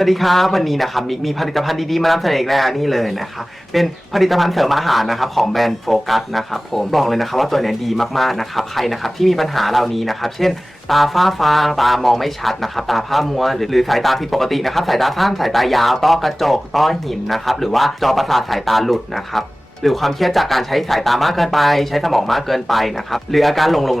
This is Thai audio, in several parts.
สวัสดีครับวันนี้นะครับมิกมีผลิตภัณฑ์ดีๆมานำเสนออีกแล้วนี่เลยนะคะ เป็นผลิตภัณฑ์เสริมอาหารนะครับของแบรนด์โฟกัสนะครับผมบอกเลยนะครับว่าตัวเนี้ยดีมากๆนะครับใครนะครับที่มีปัญหาเหล่านี้นะครับเช่น ตาฝ้าฟางตามองไม่ชัดนะครับตาผ้ามัวหรือหรือสายตาผิดปกตินะครับสายตาสั้นสายตายาวต้อกระจกต้อหินนะครับหรือว่าจอประสาทสายตาหลุดนะครับ หรือความเครียดจากการใช้สายตามากเกินไป ใช้สมองมากเกินไปนะครับหรืออาการหลงหลง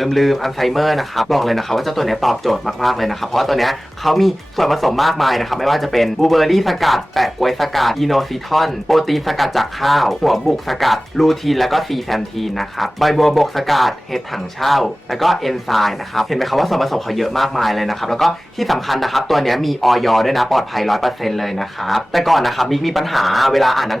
ลืมลืมอัลไซเมอร์นะครับบอกเลยนะครับว่าเจ้าตัวนี้ตอบโจทย์มากๆเลยนะครับเพราะว่าตัวนี้เขามีส่วนผสมมากมายนะครับไม่ว่าจะเป็นบูเบอร์รี่สกัดแปะกล้วยสกัดอีโนซิทอนโปรตีนสกัดจากข้าว หัวบุกสกัดลูทีนแล้วก็ซีแซนทีนนะครับใบบัวบกสกัดเห็ดถังเช่า แล้วก็เอนไซม์นะครับเห็นไหมครับว่าส่วนผสมเขาเยอะมากมายเลยนะครับแล้วก็ที่สำคัญนะครับตัวนี้มีออยด้วยนะปลอดภัย100%เลยนะครับแต่ก่อนนะครับมิกมีปัญหาเวลาอ่านหนั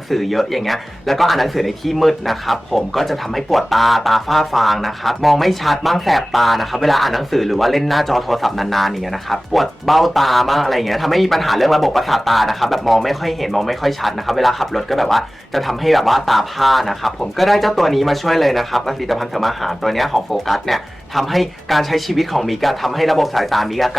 งสือเยอะอย่างเงี้ยแล้วก็อ่านหนังสือในที่มืดนะครับผมก็จะทำให้ปวดตาตาฝ้าฟางนะครับมองไม่ชัดบ้างแสบตานะครับเวลาอ่านหนังสือหรือว่าเล่นหน้าจอโทรศัพท์นานๆอย่างเงี้ยนะครับปวดเบ้าตามากอะไรเงี้ยทำให้มีปัญหาเรื่องระบบประสาทตานะครับแบบมองไม่ค่อยเห็นมองไม่ค่อยชัดนะครับเวลาขับรถก็แบบว่าจะทำให้แบบว่าตาผ้านะครับผมก็ได้เจ้าตัวนี้มาช่วยเลยนะครับผลิตภัณฑ์เสริมอาหารตัวเนี้ยของโฟกัสเนี่ย ทำให้การใช้ชีวิตของมิกอะทำให้ระบบสายตามิกอะก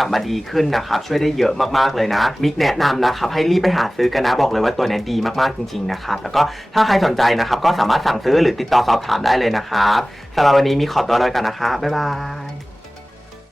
ลับมาดีขึ้นนะครับช่วยได้เยอะมากๆเลยนะ มิกแนะนำนะครับให้รีบไปหาซื้อกันนะบอกเลยว่าตัวเนี้ยดีมากๆจริงๆนะครับแล้วก็ถ้าใครสนใจนะครับก็สามารถสั่งซื้อหรือติดต่อสอบถามได้เลยนะครับสำหรับวันนี้มีขอตัวลาไปก่อนนะครับบ๊ายบาย